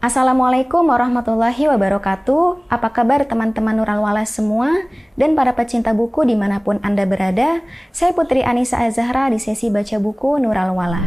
Assalamualaikum warahmatullahi wabarakatuh. Apa kabar teman-teman Nural Wala semua dan para pecinta buku di mana pun Anda berada? Saya Putri Anissa Azahra di sesi baca buku Nural Wala.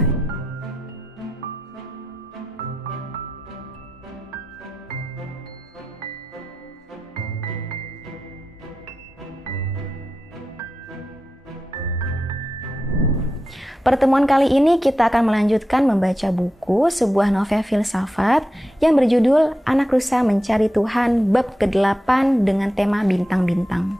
Pertemuan kali ini kita akan melanjutkan membaca buku sebuah novel filsafat yang berjudul Anak Rusa Mencari Tuhan bab ke-8 dengan tema bintang-bintang.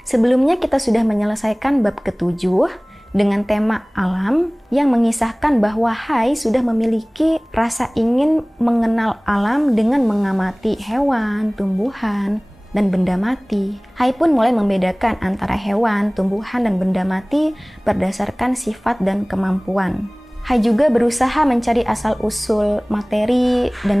Sebelumnya kita sudah menyelesaikan bab ketujuh dengan tema alam yang mengisahkan bahwa Hai sudah memiliki rasa ingin mengenal alam dengan mengamati hewan, tumbuhan, dan benda mati. Hai pun mulai membedakan antara hewan, tumbuhan, dan benda mati berdasarkan sifat dan kemampuan. Hai juga berusaha mencari asal-usul materi dan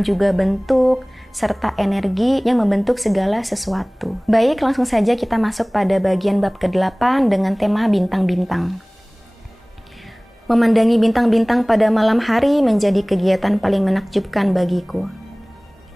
juga bentuk serta energi yang membentuk segala sesuatu. Baik, langsung saja kita masuk pada bagian bab ke-8 dengan tema bintang-bintang. Memandangi bintang-bintang pada malam hari menjadi kegiatan paling menakjubkan bagiku.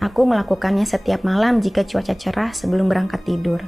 Aku melakukannya setiap malam jika cuaca cerah sebelum berangkat tidur.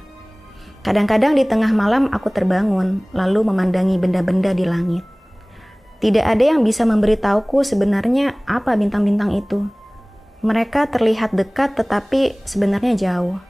Kadang-kadang di tengah malam aku terbangun, lalu memandangi benda-benda di langit. Tidak ada yang bisa memberitahuku sebenarnya apa bintang-bintang itu. Mereka terlihat dekat tetapi sebenarnya jauh.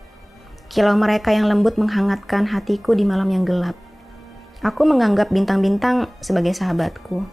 Kilau mereka yang lembut menghangatkan hatiku di malam yang gelap. Aku menganggap bintang-bintang sebagai sahabatku.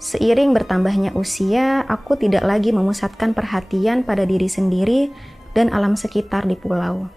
Seiring bertambahnya usia, aku tidak lagi memusatkan perhatian pada diri sendiri dan alam sekitar di pulau.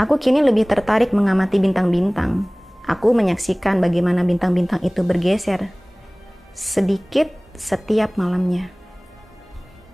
Aku kini lebih tertarik mengamati bintang-bintang. Aku menyaksikan bagaimana bintang-bintang itu bergeser sedikit setiap malamnya.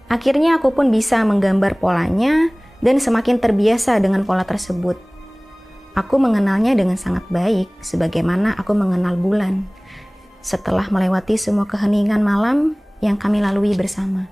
Akhirnya aku pun bisa menggambar polanya dan semakin terbiasa dengan pola tersebut. Aku mengenalnya dengan sangat baik, sebagaimana aku mengenal bulan setelah melewati semua keheningan malam yang kami lalui bersama.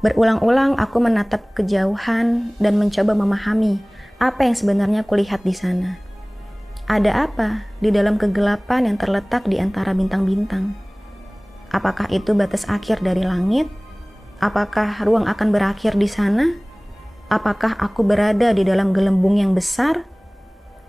Berulang-ulang aku menatap kejauhan dan mencoba memahami apa yang sebenarnya kulihat di sana. Ada apa di dalam kegelapan yang terletak di antara bintang-bintang? Apakah itu batas akhir dari langit? Apakah ruang akan berakhir di sana? Apakah aku berada di dalam gelembung yang besar?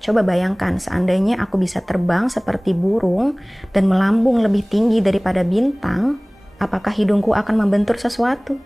Coba bayangkan seandainya aku bisa terbang seperti burung dan melambung lebih tinggi daripada bintang, apakah hidungku akan membentur sesuatu?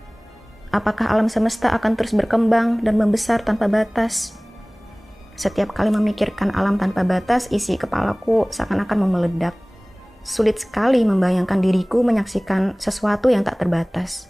Apakah alam semesta akan terus berkembang dan membesar tanpa batas? Setiap kali memikirkan alam tanpa batas, isi kepalaku seakan-akan memeledak. Sulit sekali membayangkan diriku menyaksikan sesuatu yang tak terbatas.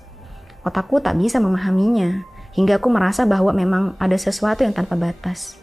Otakku tak bisa memahaminya, hingga aku merasa bahwa memang ada sesuatu yang tanpa batas.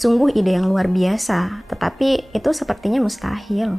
Sungguh ide yang luar biasa, tetapi itu sepertinya mustahil.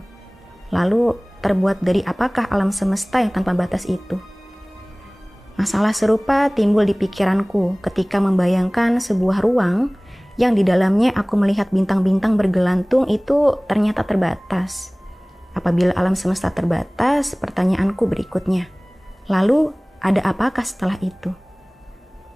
Lalu terbuat dari apakah alam semesta yang tanpa batas itu? Masalah serupa timbul di pikiranku ketika membayangkan sebuah ruang yang di dalamnya aku melihat bintang-bintang bergelantung itu ternyata terbatas. Apabila alam semesta terbatas, pertanyaanku berikutnya. Lalu, ada apakah setelah itu?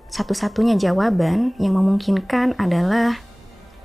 Satu-satunya jawaban yang memungkinkan adalah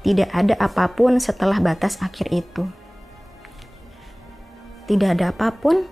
tidak ada apa pun setelah batas akhir itu. Tidak ada apa pun?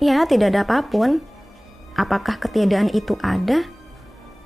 Ya, tidak ada apa pun. Apakah ketiadaan itu ada?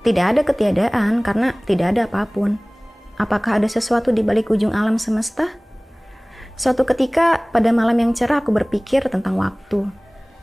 Tidak ada ketiadaan karena tidak ada apa pun. Apakah ada sesuatu di balik ujung alam semesta? Suatu ketika pada malam yang cerah aku berpikir tentang waktu.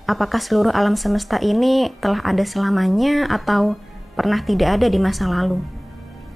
Apakah seluruh alam semesta ini telah ada selamanya atau pernah tidak ada di masa lalu?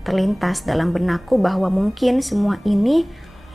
Terlintas dalam benakku bahwa mungkin semua ini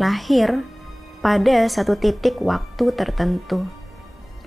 lahir pada satu titik waktu tertentu.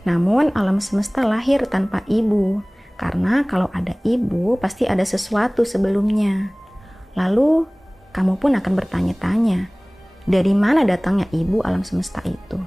Namun alam semesta lahir tanpa ibu, karena kalau ada ibu pasti ada sesuatu sebelumnya. Lalu kamu pun akan bertanya-tanya, dari mana datangnya ibu alam semesta itu?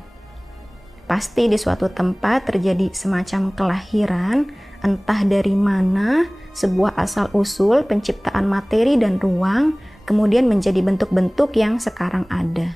Pasti di suatu tempat terjadi semacam kelahiran, entah dari mana, sebuah asal-usul penciptaan materi dan ruang, kemudian menjadi bentuk-bentuk yang sekarang ada.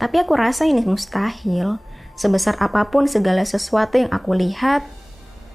Tapi aku rasa ini mustahil. Sebesar apa pun segala sesuatu yang aku lihat,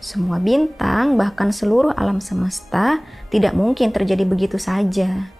semua bintang, bahkan seluruh alam semesta, tidak mungkin terjadi begitu saja.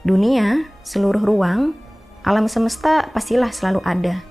Dunia, seluruh ruang, alam semesta pastilah selalu ada.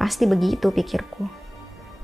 Pasti begitu pikirku.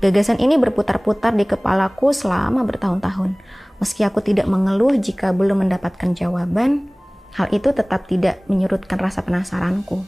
Gagasan ini berputar-putar di kepalaku selama bertahun-tahun. Meski aku tidak mengeluh jika belum mendapatkan jawaban, hal itu tetap tidak menyurutkan rasa penasaranku.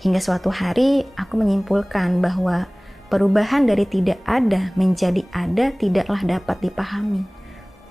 Hingga suatu hari, aku menyimpulkan bahwa perubahan dari tidak ada menjadi ada tidaklah dapat dipahami.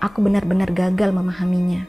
Aku benar-benar gagal memahaminya.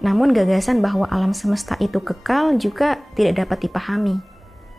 Namun gagasan bahwa alam semesta itu kekal juga tidak dapat dipahami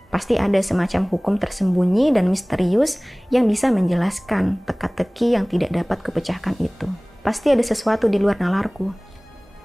Pasti ada semacam hukum tersembunyi dan misterius yang bisa menjelaskan teka-teki yang tidak dapat kepecahkan itu. Pasti ada sesuatu di luar nalarku.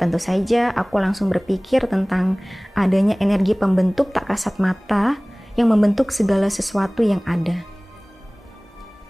Tentu saja aku langsung berpikir tentang adanya energi pembentuk tak kasat mata yang membentuk segala sesuatu yang ada.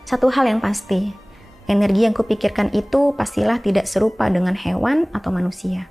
Satu hal yang pasti, energi yang kupikirkan itu pastilah tidak serupa dengan hewan atau manusia.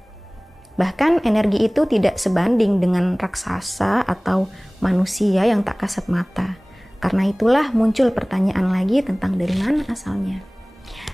Bahkan energi itu tidak sebanding dengan raksasa atau manusia yang tak kasat mata. Karena itulah muncul pertanyaan lagi tentang dari mana asalnya.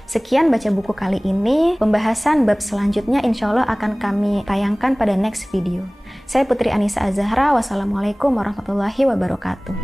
Sekian baca buku kali ini. Pembahasan bab selanjutnya insya Allah akan kami tayangkan pada next video. Saya Putri Anissa Azahra. Wassalamualaikum warahmatullahi wabarakatuh.